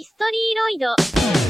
ヒストリーロイド。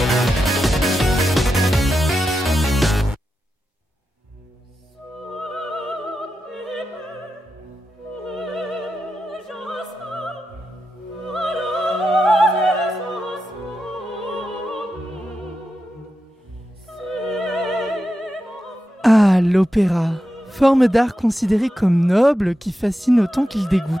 L'opéra. Forme d'art considérée comme noble qui fascine autant qu'il dégoûte.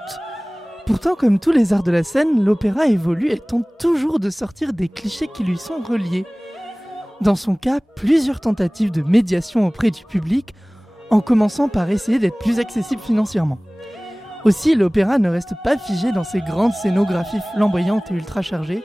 Pourtant, comme tous les arts de la scène, l'opéra évolue et tente toujours de sortir des clichés qui lui sont reliés. Dans son cas, plusieurs tentatives de médiation auprès du public, en commençant par essayer d'être plus accessible financièrement. Aussi, l'opéra ne reste pas figé dans ses grandes scénographies flamboyantes et ultra chargées.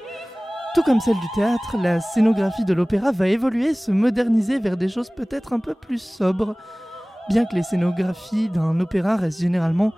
Tout comme celle du théâtre, la scénographie de l'opéra va évoluer, se moderniser vers des choses peut-être un peu plus sobres, bien que les scénographies d'un opéra restent généralement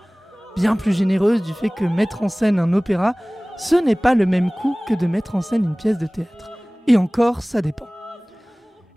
bien plus généreuses du fait que mettre en scène un opéra, ce n'est pas le même coût que de mettre en scène une pièce de théâtre. Et encore, ça dépend.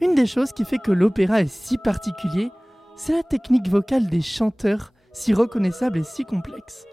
Une des choses qui fait que l'opéra est si particulier, c'est la technique vocale des chanteurs, si reconnaissable et si complexe.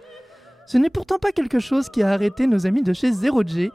Ce n'est pourtant pas quelque chose qui a arrêté nos amis de chez Zero J,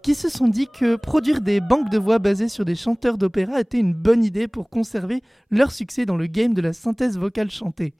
qui se sont dit que produire des banques de voix basées sur des chanteurs d'opéra était une bonne idée pour conserver leur succès dans le game de la synthèse vocale chantée.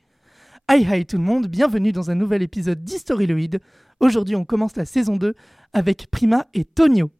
Hi hi tout le monde, bienvenue dans un nouvel épisode d'Historyloid. Aujourd'hui on commence la saison 2 avec Prima et Tonio.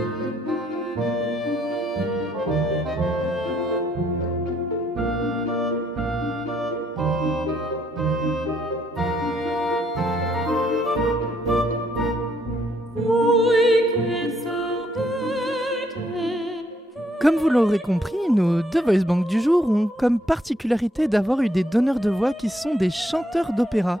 Comme vous l'aurez compris, nos deux voice banks du jour ont comme particularité d'avoir eu des donneurs de voix qui sont des chanteurs d'opéra.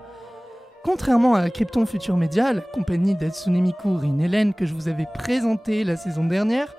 Contrairement à Krypton Future Media, la compagnie d'Atsune Miku Rin Helen que je vous avais présenté la saison dernière,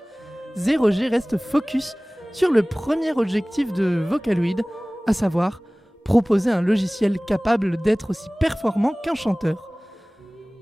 Zero G reste focus sur le premier objectif de Vocaloid, à savoir proposer un logiciel capable d'être aussi performant qu'un chanteur.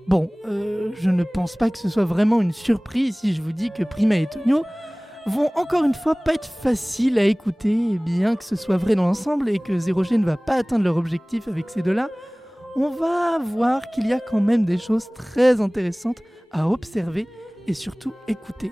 Bon, euh, je ne pense pas que ce soit vraiment une surprise si je vous dis que Prima et Tonio vont encore une fois pas être faciles à écouter, bien que ce soit vrai dans l'ensemble et que Zero G ne va pas atteindre leur objectif avec ces deux-là, on va voir qu'il y a quand même des choses très intéressantes à observer et surtout écouter.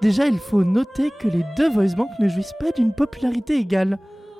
Déjà, il faut noter que les deux voice banks ne jouissent pas d'une popularité égale.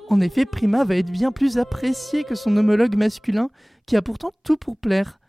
En effet, Prima va être bien plus apprécié que son homologue masculin, qui a pourtant tout pour plaire.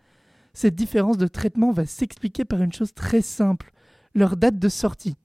Cette différence de traitement va s'expliquer par une chose très simple, leur date de sortie.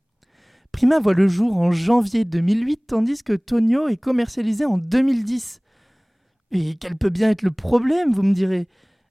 Prima voit le jour en janvier 2008, tandis que Tonio est commercialisé en 2010. Et quel peut bien être le problème, vous me direz?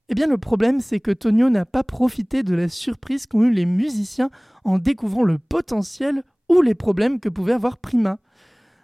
Eh bien, le problème, c'est que Tonio n'a pas profité de la surprise qu'ont eu les musiciens en découvrant le potentiel ou les problèmes que pouvait avoir Prima.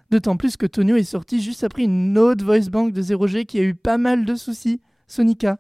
D'autant plus que Tonio est sorti juste après une autre voice bank de 0G qui a eu pas mal de soucis, Sonica.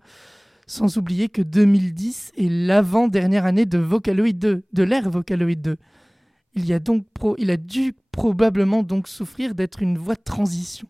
Sans oublier que 2010 est l'avant-dernière année de Vocaloid 2, de l'ère Vocaloid 2. Il, a dû probablement donc souffrir d'être une voie de transition.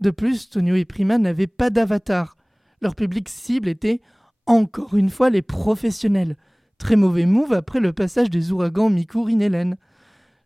De plus, Tonio et Prima n'avaient pas d'avatar. Leur public cible était, encore une fois, les professionnels. Très mauvais move après le passage des ouragans Miku Rinelen.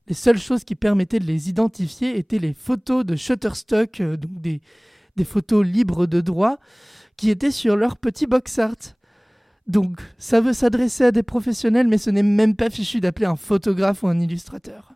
Les seules choses qui permettaient de les identifier étaient les photos de Shutterstock, euh, donc des, des photos libres de droit, qui étaient sur leur petit box art. Donc, ça veut s'adresser à des professionnels, mais ce n'est même pas fichu d'appeler un photographe ou un illustrateur.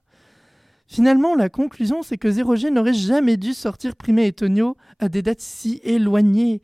Finalement, la conclusion, c'est que Zero G n'aurait jamais dû sortir Primé et Tonio à des dates si éloignées.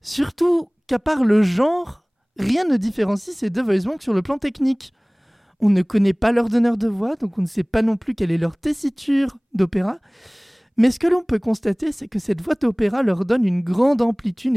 Surtout qu'à part le genre, rien ne différencie ces deux voice sur le plan technique. On ne connaît pas leur donneur de voix, donc on ne sait pas non plus quelle est leur tessiture d'opéra. Mais ce que l'on peut constater, c'est que cette voix d'opéra leur donne une grande amplitude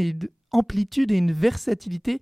et une versatilité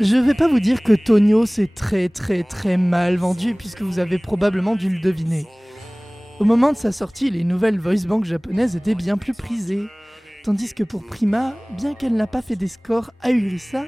Je vais pas vous dire que Tonio s'est très très très mal vendu puisque vous avez probablement dû le deviner. Au moment de sa sortie, les nouvelles voice banks japonaises étaient bien plus prisées. Tandis que pour Prima, bien qu'elle n'a pas fait des scores ahurissants,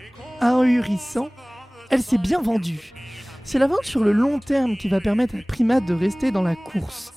elle s'est bien vendue. C'est la vente sur le long terme qui va permettre à Prima de rester dans la course.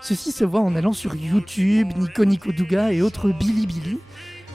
Ceci se voit en allant sur YouTube, Nico Nico Douga et autres Bilibili.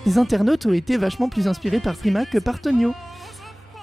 Les internautes ont été vachement plus inspirés par Prima que par Tonio.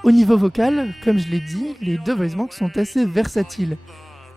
Au niveau vocal, comme je l'ai dit, les deux voice banks sont assez versatiles.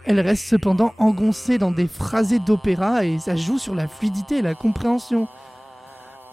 Elles restent cependant engoncées dans des phrasés d'opéra et ça joue sur la fluidité et la compréhension.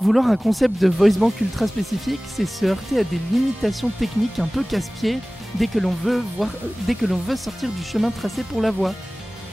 Vouloir un concept de voice bank ultra spécifique, c'est se heurter à des limitations techniques un peu casse-pieds dès que l'on veut voir, euh, dès que l'on veut sortir du chemin tracé pour la voix.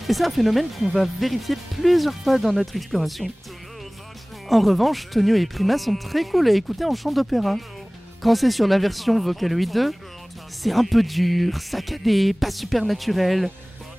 Et c'est un phénomène qu'on va vérifier plusieurs fois dans notre exploration. En revanche, Tonio et Prima sont très cool à écouter en chant d'opéra. Quand c'est sur la version Vocaloid 2, c'est un peu dur, saccadé, pas super naturel,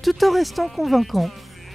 tout en restant convaincant.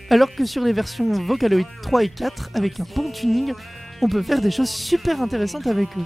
Alors que sur les versions Vocaloid 3 et 4, avec un bon tuning, on peut faire des choses super intéressantes avec eux.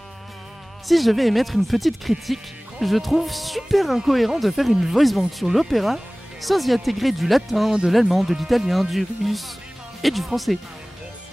Si je vais émettre une petite critique, je trouve super incohérent de faire une voice bank sur l'opéra sans y intégrer du latin, de l'allemand, de l'italien, du russe et du français.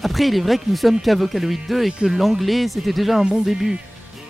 Après, il est vrai que nous sommes qu'à Vocaloid 2 et que l'anglais c'était déjà un bon début,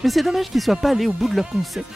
mais c'est dommage qu'ils soient pas allés au bout de leur concept.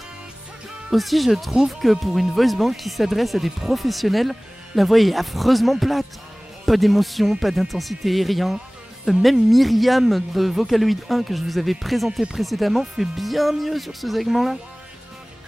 Aussi, je trouve que pour une voice bank qui s'adresse à des professionnels, la voix est affreusement plate. Pas d'émotion, pas d'intensité, rien. Euh, Même Myriam de Vocaloid 1 que je vous avais présenté précédemment fait bien mieux sur ce segment-là.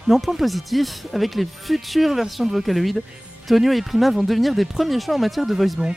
Mais en point positif, avec les futures versions de Vocaloid, Tonio et Prima vont devenir des premiers choix en matière de voice bank.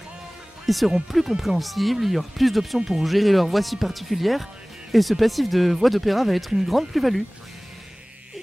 Ils seront plus compréhensibles, il y aura plus d'options pour gérer leur voix si particulière, et ce passif de voix d'opéra va être une grande plus-value.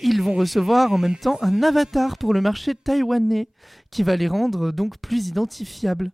Ils vont recevoir en même temps un avatar pour le marché taïwanais, qui va les rendre donc plus identifiables.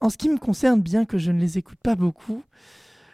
En ce qui me concerne, bien que je ne les écoute pas beaucoup,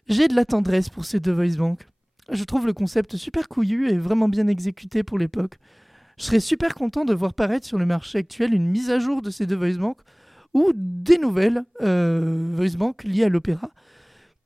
j'ai de la tendresse pour ces deux voice. Je trouve le concept super couillu et vraiment bien exécuté pour l'époque. Je serais super content de voir paraître sur le marché actuel une mise à jour de ces deux voice banks ou des nouvelles euh, voice banks liées à l'opéra.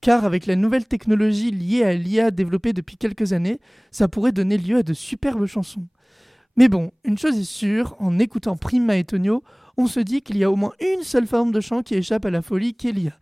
Car avec la nouvelle technologie liée à l'IA développée depuis quelques années, ça pourrait donner lieu à de superbes chansons. Mais bon, une chose est sûre, en écoutant Prima et Tonio, on se dit qu'il y a au moins une seule forme de chant qui échappe à la folie, qu'est l'IA.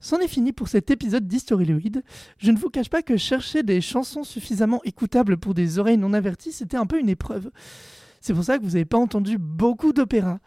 C'en est fini pour cet épisode d'Historyloid. Je ne vous cache pas que chercher des chansons suffisamment écoutables pour des oreilles non averties, c'était un peu une épreuve. C'est pour ça que vous n'avez pas entendu beaucoup d'opéra.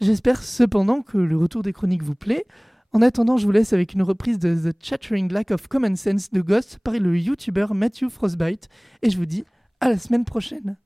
J'espère cependant que le retour des chroniques vous plaît. En attendant, je vous laisse avec une reprise de The Chattering Lack of Common Sense de Ghost par le youtubeur Matthew Frostbite. Et je vous dis à la semaine prochaine.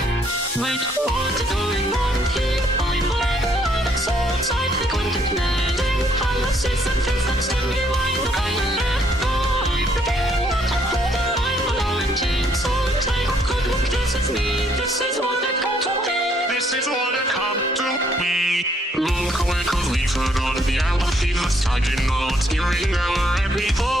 Imagine not hearing our happy.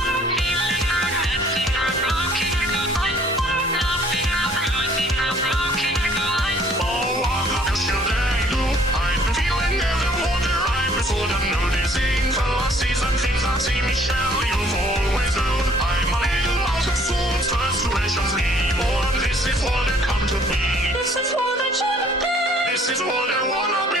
This is what I wanna